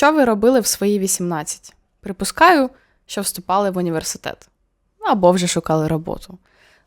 Що ви робили в свої 18? Припускаю, що вступали в університет. Або вже шукали роботу.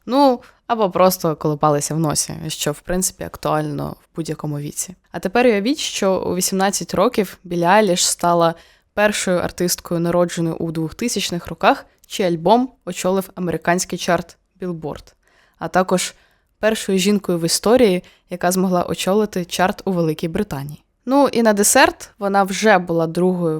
Ну, або просто колупалися в носі, що в принципі актуально в будь-якому віці. А тепер уявіть, що у 18 років Білі Айліш стала першою артисткою, народженою у 2000-х роках, чий альбом очолив американський чарт Billboard, а також першою жінкою в історії, яка змогла очолити чарт у Великій Британії. Ну і на десерт вона вже була другою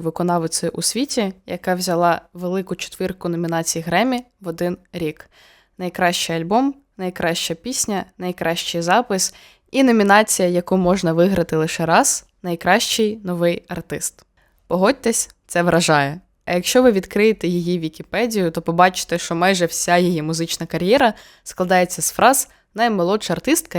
виконавицею у світі, яка взяла велику четвірку номінацій Гремі в один рік: найкращий альбом, найкраща пісня, найкращий запис і номінація, яку можна виграти лише раз найкращий новий артист. Погодьтесь, це вражає. А якщо ви відкриєте її Вікіпедію, то побачите, що майже вся її музична кар'єра складається з фраз наймолодша артистка,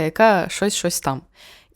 яка щось щось там.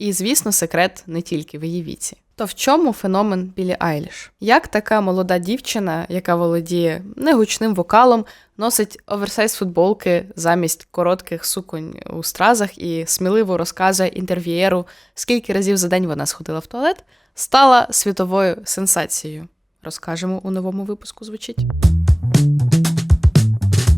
І, звісно, секрет не тільки в її віці. То в чому феномен Білі Айліш? Як така молода дівчина, яка володіє негучним вокалом, носить оверсайз футболки замість коротких суконь у стразах і сміливо розказує інтерв'єру, скільки разів за день вона сходила в туалет, стала світовою сенсацією? Розкажемо у новому випуску. Звучить.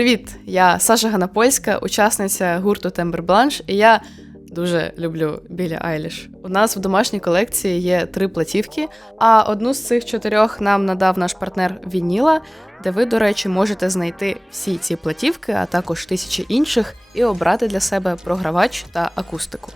Привіт! Я Саша Ганапольська, учасниця гурту Тембер Бланш, і я дуже люблю Білі Айліш. У нас в домашній колекції є три платівки, а одну з цих чотирьох нам надав наш партнер Вініла, де ви, до речі, можете знайти всі ці платівки, а також тисячі інших, і обрати для себе програвач та акустику.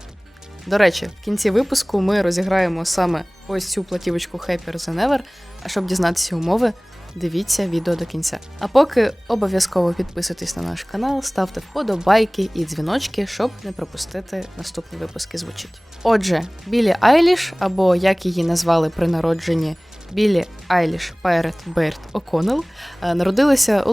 До речі, в кінці випуску ми розіграємо саме ось цю платівочку Happier Than Ever, а щоб дізнатися умови, дивіться відео до кінця. А поки обов'язково підписуйтесь на наш канал, ставте вподобайки і дзвіночки, щоб не пропустити наступні випуски звучить. Отже, Білі Айліш, або як її назвали при народженні Білі Айліш Пайрет Берт О'Коннелл, е, народилася у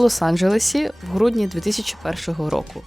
Лос-Анджелесі в грудні 2001 року.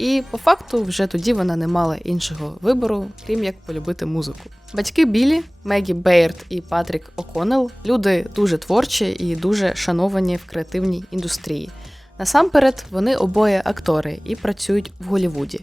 І по факту вже тоді вона не мала іншого вибору, крім як полюбити музику. Батьки Білі, Мегі Бейрд і Патрік О'Коннелл – люди дуже творчі і дуже шановані в креативній індустрії. Насамперед, вони обоє актори і працюють в Голлівуді.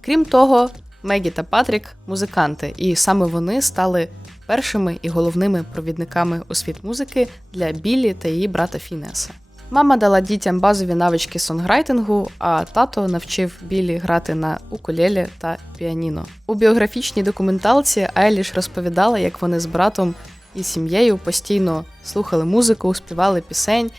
Крім того, Мегі та Патрік музиканти, і саме вони стали першими і головними провідниками у світ музики для Білі та її брата Фінеса. Мама дала дітям базові навички сонграйтингу, а тато навчив Білі грати на укулелі та піаніно. У біографічній документалці Айліш розповідала, як вони з братом і сім'єю постійно слухали музику, співали пісень,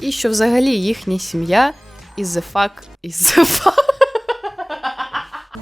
і що взагалі їхня сім'я is the fuck is the fuck.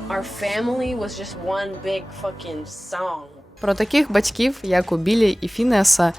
Our family was just one big fucking song. Про таких батьків, як у Білі і Фінеса,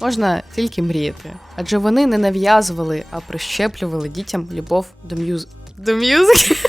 можна тільки мріяти, адже вони не нав'язували, а прищеплювали дітям любов до мюз... до мюзики.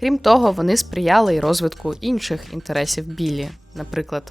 Крім того, вони сприяли й розвитку інших інтересів Білі, наприклад,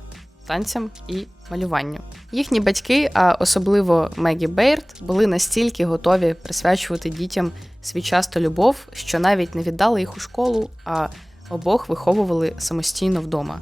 танцям і малюванню. Їхні батьки, а особливо Мегі Бейрд, були настільки готові присвячувати дітям свій час та любов, що навіть не віддали їх у школу, а обох виховували самостійно вдома.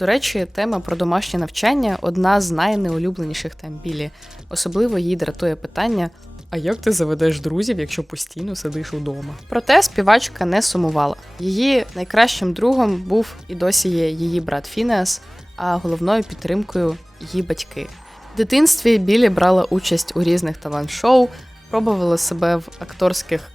До речі, тема про домашнє навчання одна з найнеулюбленіших тем Білі. Особливо їй дратує питання: а як ти заведеш друзів, якщо постійно сидиш удома? Проте співачка не сумувала. Її найкращим другом був і досі є її брат Фінеас, а головною підтримкою її батьки. В дитинстві Білі брала участь у різних талант-шоу, пробувала себе в акторських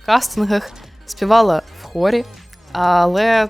кастингах, співала в хорі, але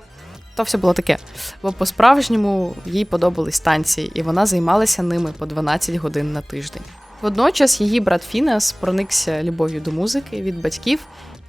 то все було таке. Бо по-справжньому їй подобались танці, і вона займалася ними по 12 годин на тиждень. Водночас її брат Фінес проникся любов'ю до музики від батьків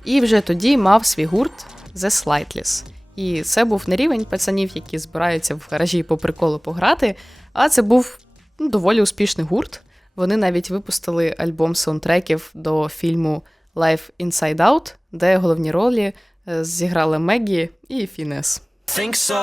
і вже тоді мав свій гурт The Slightless. І це був не рівень пацанів, які збираються в гаражі по приколу пограти, а це був ну, доволі успішний гурт. Вони навіть випустили альбом саундтреків до фільму Life Inside Out, де головні ролі е, зіграли Мегі і Фінес. Think so.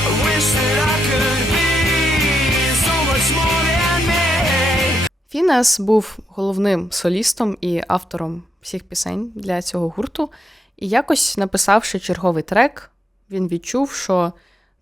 I wish that I could be so much more than me. Фінес був головним солістом і автором всіх пісень для цього гурту. І якось написавши черговий трек, він відчув, що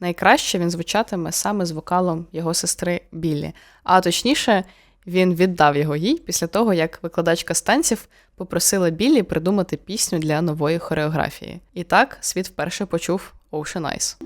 найкраще він звучатиме саме з вокалом його сестри Біллі. А точніше, він віддав його їй після того, як викладачка станців попросила Біллі придумати пісню для нової хореографії. І так світ вперше почув Ocean Eyes.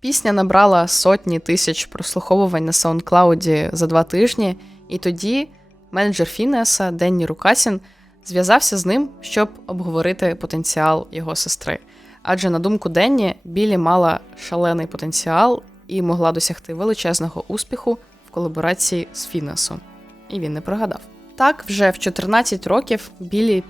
Пісня набрала сотні тисяч прослуховувань на SoundCloud за два тижні, і тоді менеджер Фінеса Денні Рукасін зв'язався з ним, щоб обговорити потенціал його сестри. Адже, на думку Денні, Білі мала шалений потенціал і могла досягти величезного успіху в колаборації з Фінесом. І він не прогадав. Так, вже в 14 років Білі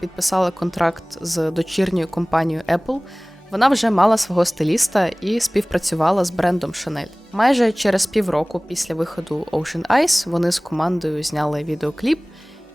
підписала контракт з дочірньою компанією Apple. Вона вже мала свого стиліста і співпрацювала з брендом Chanel. Майже через півроку після виходу Ocean Eyes вони з командою зняли відеокліп,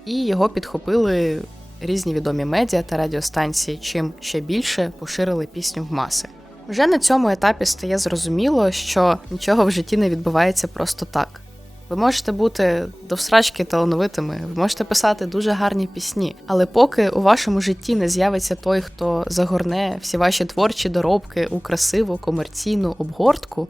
і його підхопили різні відомі медіа та радіостанції, чим ще більше поширили пісню в маси. Вже на цьому етапі стає зрозуміло, що нічого в житті не відбувається просто так. Ви можете бути до всрачки талановитими, ви можете писати дуже гарні пісні, але поки у вашому житті не з'явиться той, хто загорне всі ваші творчі доробки у красиву комерційну обгортку,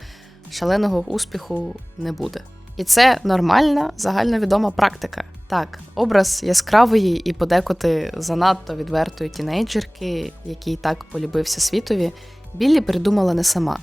шаленого успіху не буде. І це нормальна загальновідома практика. Так, образ яскравої і подекоти занадто відвертої тінейджерки, який так полюбився світові, Біллі придумала не сама.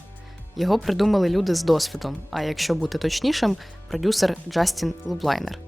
Його придумали люди з досвідом, а якщо бути точнішим, продюсер Джастін Лублайнер.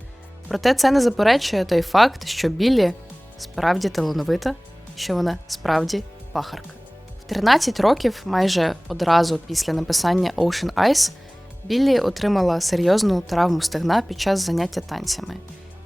Проте це не заперечує той факт, що Біллі справді талановита, що вона справді пахарка. В 13 років, майже одразу після написання Ocean Eyes, Біллі отримала серйозну травму стегна під час заняття танцями.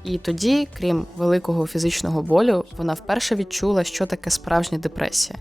І тоді, крім великого фізичного болю, вона вперше відчула, що таке справжня депресія.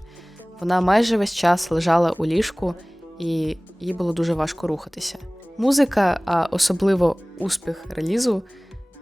Вона майже весь час лежала у ліжку, і їй було дуже важко рухатися. Музика, а особливо успіх релізу,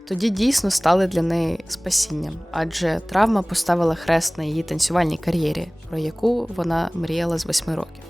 тоді дійсно стали для неї спасінням, адже травма поставила хрест на її танцювальній кар'єрі, про яку вона мріяла з восьми років.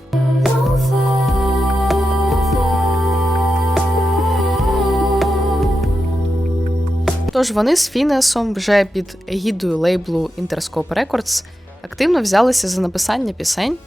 Тож вони з Фінесом вже під егідою лейблу Interscope Records активно взялися за написання пісень,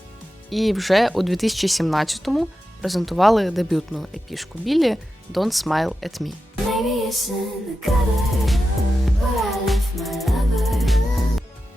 і вже у 2017-му презентували дебютну епішку Біллі Don't Smile at Me.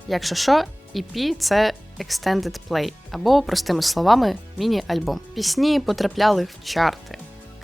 Якщо що, EP – це Extended Play, або, простими словами, міні-альбом. Пісні потрапляли в чарти.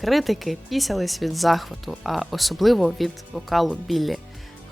Критики пісялись від захвату, а особливо від вокалу Біллі.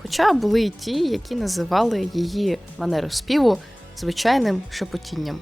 Хоча були й ті, які називали її манеру співу звичайним шепотінням.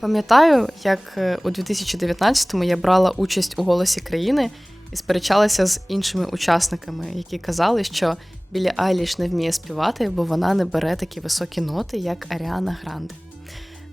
Пам'ятаю, як е, у 2019-му я брала участь у голосі країни і сперечалася з іншими учасниками, які казали, що Білі Айліш не вміє співати, бо вона не бере такі високі ноти, як Аріана Гранде.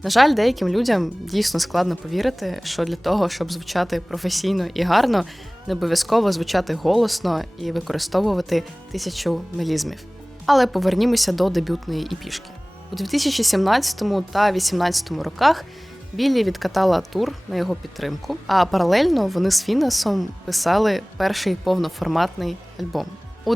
На жаль, деяким людям дійсно складно повірити, що для того, щоб звучати професійно і гарно, не обов'язково звучати голосно і використовувати тисячу мелізмів. Але повернімося до дебютної іпішки. У 2017 та 2018 роках Біллі відкатала тур на його підтримку, а паралельно вони з Фінесом писали перший повноформатний альбом. У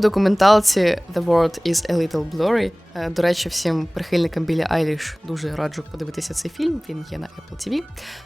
документалці The World is a Little Blurry. е, До речі, всім прихильникам Білі Айліш дуже раджу подивитися цей фільм. Він є на Apple TV.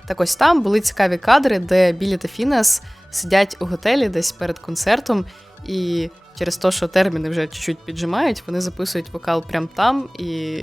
Так ось там були цікаві кадри, де Білі та Фінес сидять у готелі десь перед концертом, і через те, що терміни вже чуть-чуть піджимають, вони записують вокал прямо там, і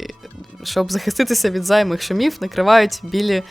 щоб захиститися від займих шумів, накривають білі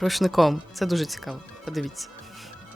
рушником. Це дуже цікаво. Подивіться.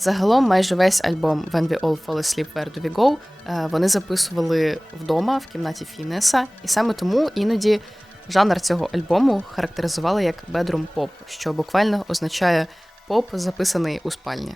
Загалом, майже весь альбом When We All Fall Asleep Where Do We Go е, вони записували вдома в кімнаті Фінеса, і саме тому іноді жанр цього альбому характеризували як bedroom поп, що буквально означає поп, записаний у спальні.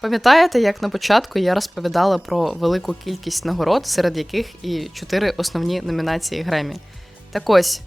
Пам'ятаєте, як на початку я розповідала про велику кількість нагород, серед яких і чотири основні номінації Гремі? Так ось,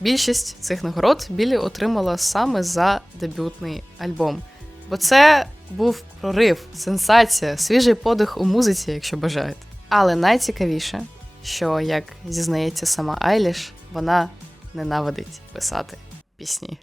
більшість цих нагород Білі отримала саме за дебютний альбом. Бо це був прорив, сенсація, свіжий подих у музиці, якщо бажаєте. Але найцікавіше, що, як зізнається сама Айліш, вона ненавидить писати пісні.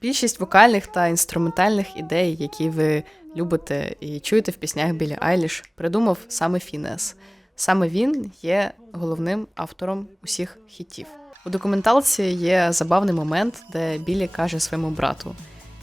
Більшість вокальних та інструментальних ідей, які ви любите і чуєте в піснях Білі Айліш, придумав саме Фінес. Саме він є головним автором усіх хітів. У документалці є забавний момент, де Білі каже своєму брату: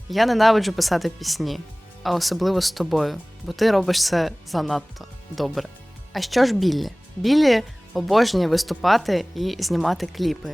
Я ненавиджу писати пісні, а особливо з тобою, бо ти робиш це занадто добре. А що ж Біллі? Біллі обожнює виступати і знімати кліпи.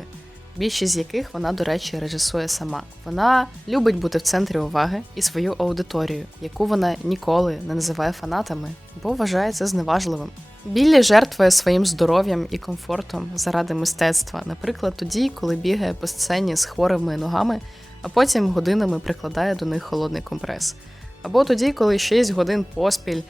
більшість з яких вона, до речі, режисує сама. Вона любить бути в центрі уваги і свою аудиторію, яку вона ніколи не називає фанатами, бо вважає це зневажливим. Біллі жертвує своїм здоров'ям і комфортом заради мистецтва, наприклад, тоді, коли бігає по сцені з хворими ногами, а потім годинами прикладає до них холодний компрес. Або тоді, коли 6 годин поспіль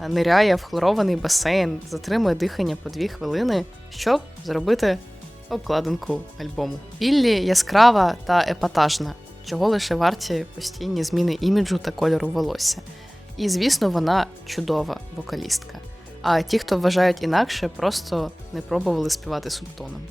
е, ниряє в хлорований басейн, затримує дихання по 2 хвилини, щоб зробити обкладинку альбому. Біллі яскрава та епатажна, чого лише варті постійні зміни іміджу та кольору волосся. І, звісно, вона чудова вокалістка. А ті, хто вважають інакше, просто не пробували співати субтоном.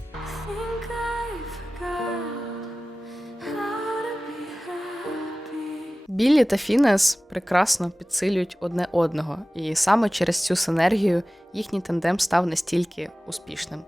Біллі та Фінес прекрасно підсилюють одне одного, і саме через цю синергію їхній тандем став настільки успішним.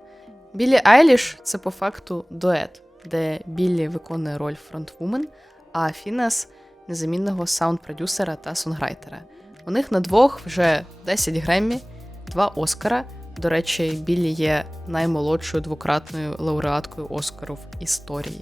Біллі Айліш це по факту дует, де Біллі виконує роль фронтвумен, а Фінес незамінного саунд-продюсера та сонграйтера. У них на двох вже 10 Греммі, два Оскара. До речі, Біллі є наймолодшою двократною лауреаткою Оскару в історії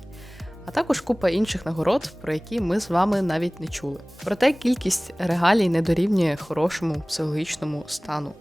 а також купа інших нагород, про які ми з вами навіть не чули. Проте кількість регалій не дорівнює хорошому психологічному стану.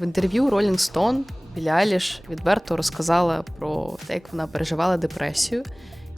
В інтерв'ю Rolling Stone Білі Айліш відверто розказала про те, як вона переживала депресію,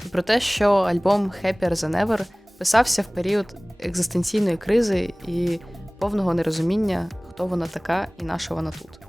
і про те, що альбом Happier Than Ever писався в період екзистенційної кризи і повного нерозуміння, хто вона така і на що вона тут.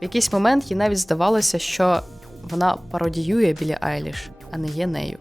В якийсь момент їй навіть здавалося, що вона пародіює Білі Айліш, а не є нею.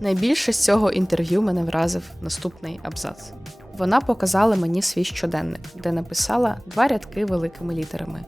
Найбільше з цього інтерв'ю мене вразив наступний абзац. Вона показала мені свій щоденник, де написала два рядки великими літерами.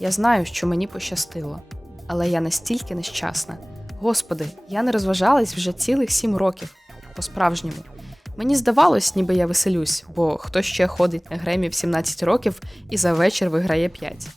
Я знаю, що мені пощастило, але я настільки нещасна. Господи, я не розважалась вже цілих сім років по-справжньому. Мені здавалось, ніби я веселюсь, бо хто ще ходить на гремі в 17 років і за вечір виграє 5.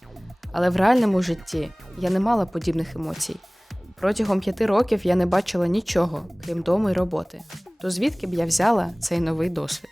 Але в реальному житті я не мала подібних емоцій. Протягом п'яти років я не бачила нічого, крім дому і роботи. То звідки б я взяла цей новий досвід?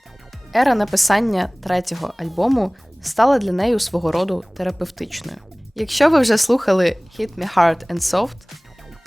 Ера написання третього альбому стала для неї свого роду терапевтичною. Якщо ви вже слухали Hit Me Hard and Soft,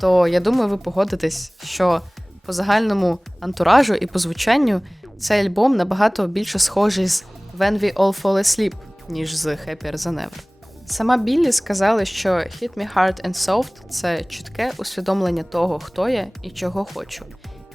то я думаю, ви погодитесь, що по загальному антуражу і по звучанню цей альбом набагато більше схожий з When We All Fall Asleep, ніж з Happier Than Ever. Сама Біллі сказала, що Hit Me Hard and Soft це чітке усвідомлення того, хто я і чого хочу,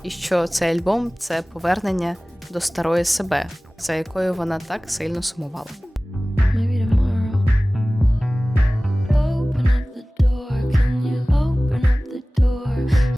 і що цей альбом це повернення до старої себе, за якою вона так сильно сумувала.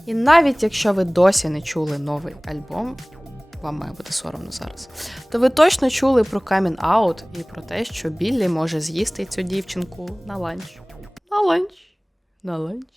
І навіть якщо ви досі не чули новий альбом, вам має бути соромно зараз, то ви точно чули про камін аут і про те, що Біллі може з'їсти цю дівчинку на ланч. На ланч. На ланч.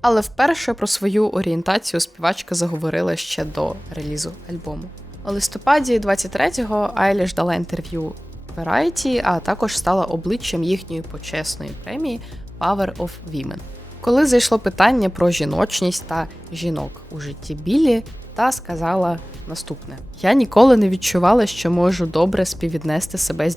Але вперше про свою орієнтацію співачка заговорила ще до релізу альбому. У листопаді 23-го Айліш дала інтерв'ю Variety, а також стала обличчям їхньої почесної премії Power of Women. Коли зайшло питання про жіночність та жінок у житті Біллі, та сказала наступне: Я ніколи не відчувала, що можу добре співвіднести себе з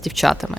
дівчатами.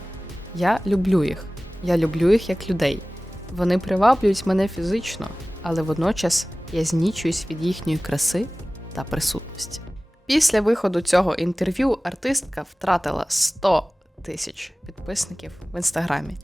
Я люблю їх. Я люблю їх як людей. Вони приваблюють мене фізично, але водночас я знічуюсь від їхньої краси та присутності. Після виходу цього інтерв'ю артистка втратила 100 тисяч підписників в інстаграмі.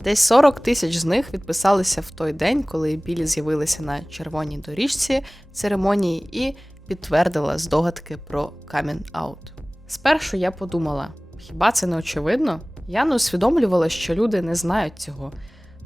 Десь 40 тисяч з них відписалися в той день, коли Білі з'явилася на червоній доріжці церемонії і підтвердила здогадки про камін аут. Спершу я подумала: хіба це не очевидно? Я не усвідомлювала, що люди не знають цього.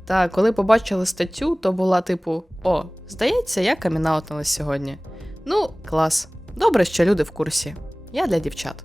Та коли побачила статтю, то була типу: О, здається, я камінаутнулась сьогодні. Ну, клас. Добре, що люди в курсі. Я для дівчат.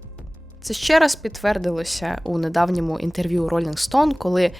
Це ще раз підтвердилося у недавньому інтерв'ю Rolling Stone, коли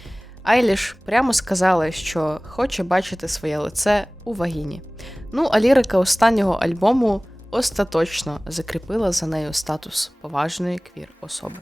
Айліш прямо сказала, що хоче бачити своє лице у вагіні. Ну, а лірика останнього альбому остаточно закріпила за нею статус поважної квір особи.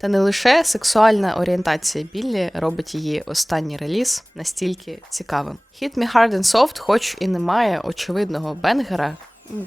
Та не лише сексуальна орієнтація Біллі робить її останній реліз настільки цікавим. Hit Me Hard and Soft, хоч і не має очевидного бенгера,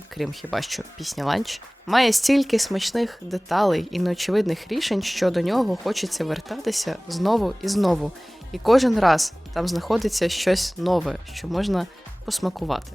крім хіба що пісня ланч, має стільки смачних деталей і неочевидних рішень, що до нього хочеться вертатися знову і знову. І кожен раз там знаходиться щось нове, що можна посмакувати.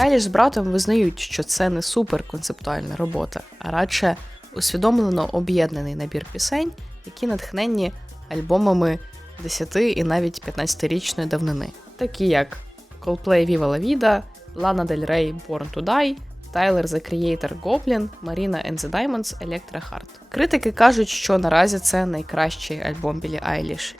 Айліш з братом визнають, що це не суперконцептуальна робота, а радше усвідомлено об'єднаний набір пісень, які натхненні альбомами 10 і навіть 15-річної давнини, такі як Coldplay Viva La Vida, Lana Del Rey Born to Die, Tyler The Creator Goblin, Marina and the Diamonds Electra Heart. Критики кажуть, що наразі це найкращий альбом Білі Айліш,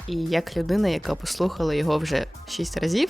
і як людина, яка послухала його вже 6 разів,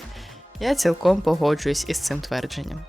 я цілком погоджуюсь із цим твердженням.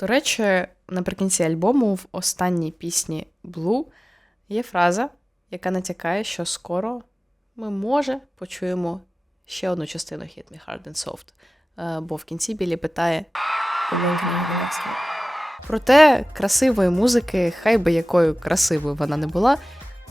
До речі, наприкінці альбому в останній пісні Blue є фраза, яка натякає, що скоро ми, може, почуємо ще одну частину Hit Me Hard and Soft. Е, Бо в кінці Білі питає. Проте красивої музики, хай би якою красивою вона не була,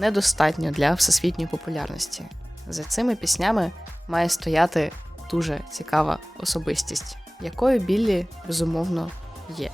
недостатньо для всесвітньої популярності. За цими піснями має стояти дуже цікава особистість, якою Біллі, безумовно, є.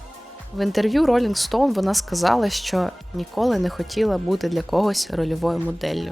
В інтерв'ю Rolling Stone вона сказала, що ніколи не хотіла бути для когось рольовою моделлю.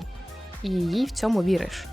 І їй в цьому віриш.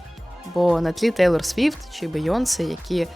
Бо на тлі Тейлор Свіфт чи Бейонсе, які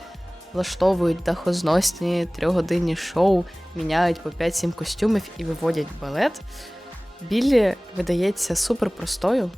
влаштовують дахозносні трьохгодинні шоу, міняють по 5-7 костюмів і виводять балет, Біллі видається суперпростою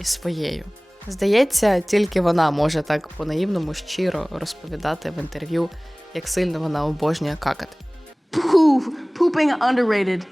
і своєю. Здається, тільки вона може так по-наївному щиро розповідати в інтерв'ю, як сильно вона обожнює какати. Poof. Pooping underrated.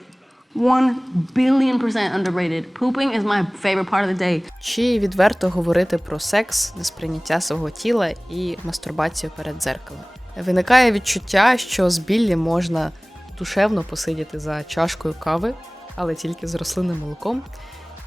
One billion percent underrated. Pooping is my favorite part of the day. Чи відверто говорити про секс, несприйняття свого тіла і мастурбацію перед дзеркалом. Виникає відчуття, що з Біллі можна душевно посидіти за чашкою кави, але тільки з рослинним молоком,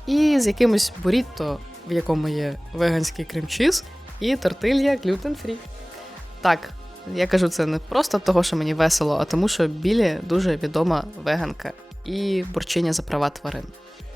і з якимось бурітто, в якому є веганський крем-чіз, і тортилья глютен-фрі. Так, я кажу це не просто того, що мені весело, а тому, що Білі дуже відома веганка і борчиня за права тварин.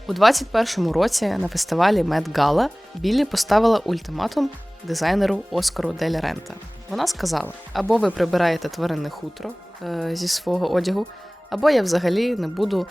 У 21-му році на фестивалі Мед Гала Біллі поставила ультиматум дизайнеру Оскару Дель Рента. Вона сказала: або ви прибираєте тваринне хутро е, зі свого одягу, або я взагалі не буду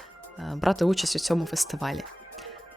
брати участь у цьому фестивалі.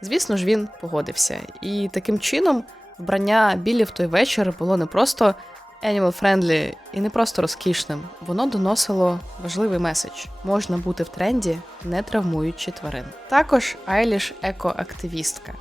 Звісно ж, він погодився. І таким чином вбрання Біллі в той вечір було не просто animal friendly і не просто розкішним. Воно доносило важливий меседж: можна бути в тренді, не травмуючи тварин. Також Айліш екоактивістка.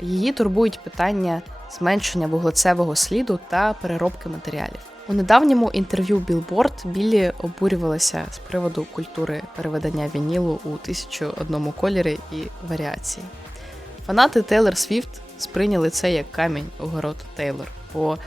Її турбують питання зменшення вуглецевого сліду та переробки матеріалів. У недавньому інтерв'ю Billboard Біллі обурювалася з приводу культури переведення вінілу у тисячу одному кольорі і варіації. Фанати Тейлор Свіфт сприйняли це як камінь у город Тейлор, бо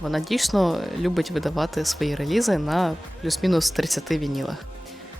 вона дійсно любить видавати свої релізи на плюс-мінус 30 вінілах.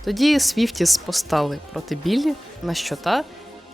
Тоді Свіфтіс постали проти Біллі, на що та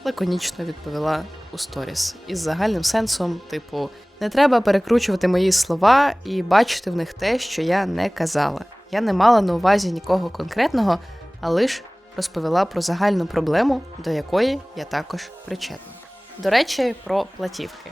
лаконічно відповіла у сторіс із загальним сенсом, типу: не треба перекручувати мої слова і бачити в них те, що я не казала. Я не мала на увазі нікого конкретного, а лише розповіла про загальну проблему, до якої я також причетна. До речі, про платівки.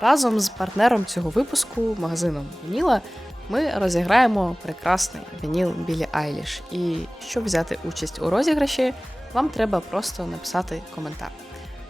Разом з партнером цього випуску, магазином Вініла, ми розіграємо прекрасний вініл Білі Айліш. І щоб взяти участь у розіграші, вам треба просто написати коментар.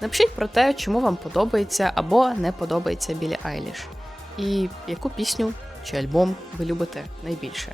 Напишіть про те, чому вам подобається або не подобається Білі Айліш, і яку пісню чи альбом ви любите найбільше.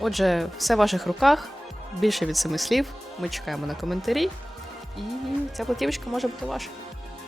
Отже, все в ваших руках, більше від семи слів. Ми чекаємо на коментарі, і ця платівочка може бути ваша.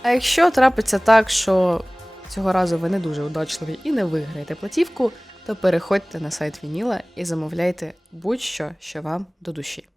А якщо трапиться так, що цього разу ви не дуже удачливі і не виграєте платівку, то переходьте на сайт Вініла і замовляйте будь-що, що вам до душі.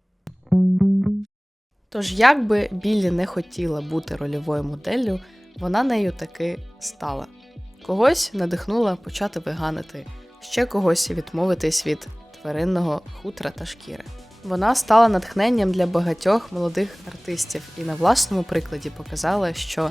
Тож, як би Біллі не хотіла бути рольовою моделлю, вона нею таки стала. Когось надихнула почати веганити, ще когось відмовитись від тваринного хутра та шкіри. Вона стала натхненням для багатьох молодих артистів і на власному прикладі показала, що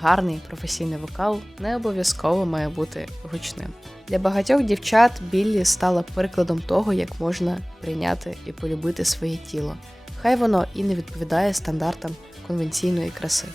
гарний професійний вокал не обов'язково має бути гучним. Для багатьох дівчат Біллі стала прикладом того, як можна прийняти і полюбити своє тіло. Хай воно і не відповідає стандартам конвенційної краси.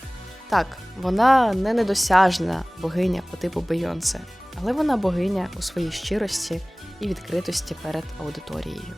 Так, вона не недосяжна богиня по типу Бейонсе, але вона богиня у своїй щирості і відкритості перед аудиторією.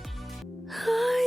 I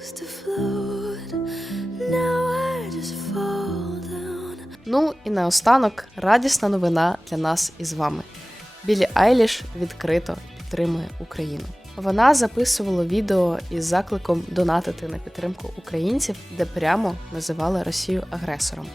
used to float, now I just fall down. Ну і наостанок радісна новина для нас із вами. Білі Айліш відкрито підтримує Україну. Вона записувала відео із закликом донатити на підтримку українців, де прямо називала Росію агресором.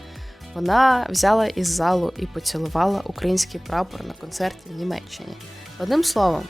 Вона взяла із залу і поцілувала український прапор на концерті в Німеччині. Одним словом,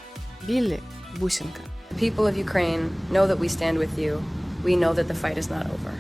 Біллі бусінка. People of Ukraine know that we stand with you. We know that the fight is not over.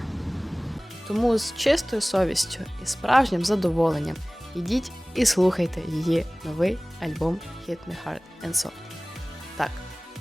Тому з чистою совістю і справжнім задоволенням ідіть і слухайте її новий альбом Hit Me Hard and Soft.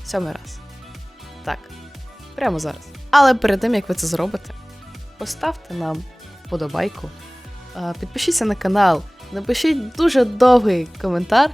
Сьомий раз. Так, прямо зараз. Але перед тим як ви це зробите, поставте нам вподобайку, підпишіться на канал, напишіть дуже довгий коментар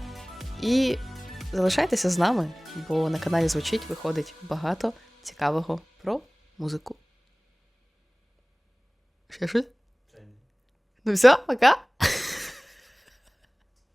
і залишайтеся з нами, бо на каналі звучить виходить багато цікавого про музику. Ще щось? Ну все, пока.